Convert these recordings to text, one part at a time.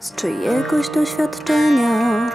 z czyjegoś doświadczenia.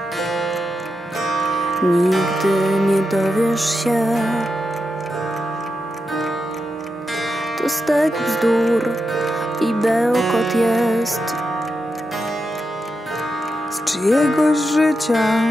Nigdy nie dowiesz się. To stek bzdur i bełkot jest z czyjegoś życia.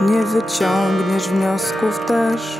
Nie wyciągniesz wniosków też.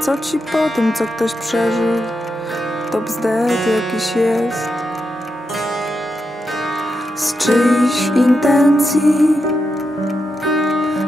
Co ci po tym, co ktoś przeżył, to bzdek jakiś jest. Z czyichś intencji,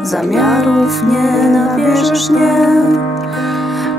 zamiarów nie nabierzesz, nie.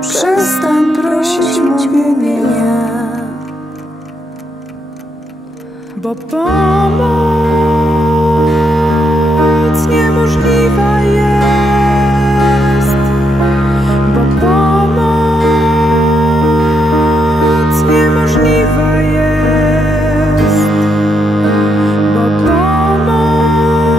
Przestań prosić, mówię nie. Bo pomoc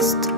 jest.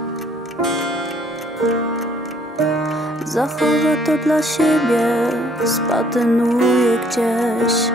Zachowa to dla siebie, spatynuje gdzieś.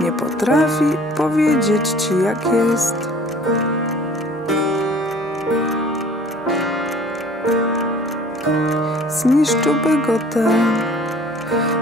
Nie potrafi powiedzieć ci jak jest. Zniszczyłby go ten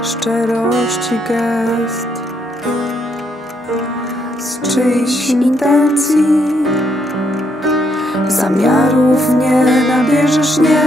szczerości gest Z czyichś intencji, zamiarów nie nabierzesz, nie.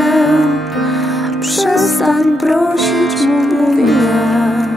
Przestań prosić, mówi nie.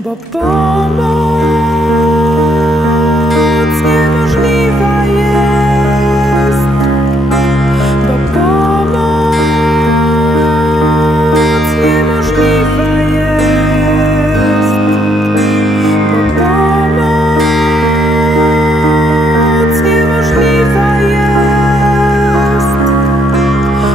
Bo pomoc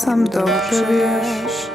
sam dobrze wiesz.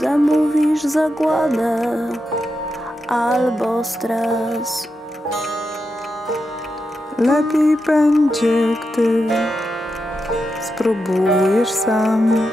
Zamówisz zagładę albo stres. Lepiej będzie, gdy spróbujesz sam.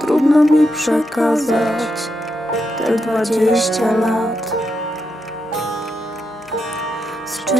Trudno mi przekazać te dwadzieścia lat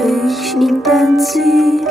czyichś intencji.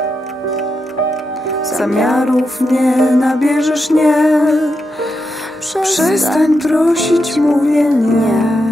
Zamiarów nie nabierzesz, nie. Przestań, Przestań prosić, mówię nie.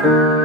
Thank